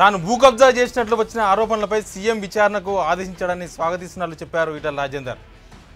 తాను భూ కబ్జా చేసినట్లు వచ్చిన ఆరోపణలపై సీఎం విచారణకు ఆదేశించడాన్ని స్వాగతిస్తున్నట్లు చెప్పారు ఈటల రాజేందర్.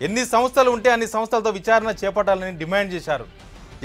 ఎన్ని సంస్థలు ఉంటే అన్ని సంస్థలతో విచారణ చేపట్టాలని డిమాండ్ చేశారు.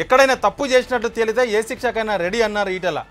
ఎక్కడైనా తప్పు చేసినట్లు తేలితే ఏ శిక్షకైనా రెడీ అన్నారు ఈటల.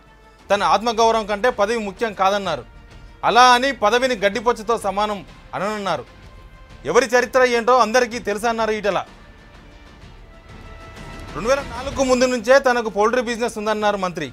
తన ఆత్మగౌరవం కంటే పదవి ముఖ్యం కాదన్నారు. అలా అని పదవిని గడ్డిపొచ్చతో సమానం అననున్నారు. ఎవరి చరిత్ర ఏంటో అందరికీ తెలుసన్నారు ఈటల. రెండు వేల నాలుగు ముందు నుంచే తనకు పౌల్ట్రీ బిజినెస్ ఉందన్నారు మంత్రి.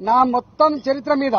నా మొత్తం చరిత్ర మీద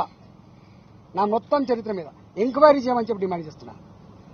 నా మొత్తం చరిత్ర మీద ఎంక్వైరీ చేయమని చెప్పి డిమాండ్ చేస్తున్నా.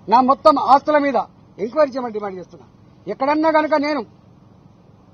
నా మొత్తం ఆస్తుల మీద ఎంక్వైరీ చేయమని డిమాండ్ చేస్తున్నా. ఎక్కడన్నా కనుక నేను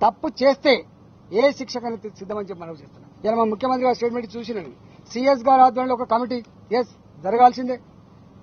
తప్పు చేస్తే ఏ శిక్షకైనా సిద్ధమని చెప్పి మనవి చేస్తున్నా. ఇలా మా ముఖ్యమంత్రి గారి స్టేట్మెంట్ చూసినండి సిఎస్ గారి ఆధ్వర్యంలో ఒక కమిటీ ఎస్ జరగాల్సిందే.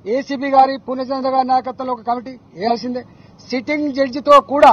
ఏసీబీ గారి పూర్ణచంద్ర గారి నాయకత్వంలో ఒక కమిటీ వేయాల్సిందే. సిట్టింగ్ జడ్జితో కూడా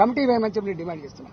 కమిటీ వేయమని చెప్పి నేను డిమాండ్ చేస్తున్నా.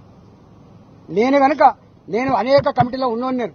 నేను కనుక నేను అనేక కమిటీలో ఉన్నాను నేను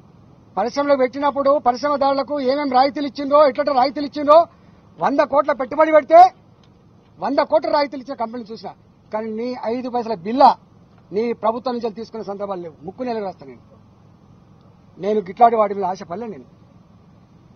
పరిశ్రమలో పెట్టినప్పుడు పరిశ్రమదారులకు ఏమేమి రాయితీలు ఇచ్చిందో ఎట్లా రాయితీలు ఇచ్చిందో వంద కోట్ల పెట్టుబడి పెడితే వంద కోట్ల రాయితీలు ఇచ్చిన కంపెనీ చూసిన. కానీ నీ ఐదు పైసల బిల్ల నీ ప్రభుత్వం నుంచి తీసుకునే సందర్భాలు లేవు. ముక్కు నెలలు రాస్తాను నేను. నేను గిట్లాడి వాడి మీద ఆశపడలే నేను.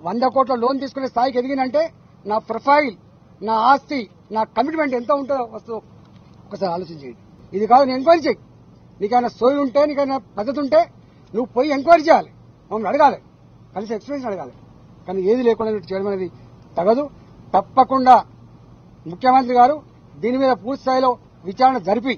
వంద కోట్ల లోన్ తీసుకునే స్థాయికి ఎదిగినంటే నా ప్రొఫైల్ నా ఆస్తి నా కమిట్మెంట్ ఎంత ఉంటుందో వస్తుందో ఒకసారి ఆలోచించేయండి ఇది కాదు నేను ఎంక్వైరీ చేయి. నీకైనా సోయి ఉంటే నీకైనా పద్ధతి ఉంటే నువ్వు పోయి ఎంక్వైరీ చేయాలి. మమ్మల్ని అడగాలి. కలిసి ఎక్స్ప్లెనేషన్ అడగాలి. కానీ ఏది లేకుండా చేయడం అనేది తగదు. తప్పకుండా ముఖ్యమంత్రి గారు దీని మీద పూర్తి స్థాయిలో విచారణ జరిపి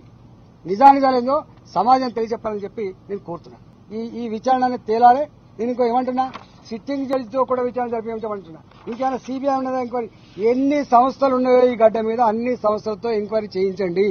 నిజానిజాలేదో ఏందో సమాజం తెలియజెప్పాలని చెప్పి నేను కోరుతున్నా ఈ ఈ విచారణ అనేది తేలాలి. నేను ఇంకో ఏమంటున్నా? సిట్టింగ్ జడ్జితో కూడా విచారణ జరిపించమంటున్నా ఇంకేమైనా సిబిఐ ఉన్నదా ఎంక్వైరీ? ఎన్ని సంస్థలు ఉన్నాయో ఈ గడ్డ మీద అన్ని సంస్థలతో ఎంక్వైరీ చేయించండి.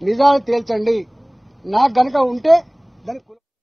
నిజాలు తేల్చండి. నాకు గనక ఉంటే దానికి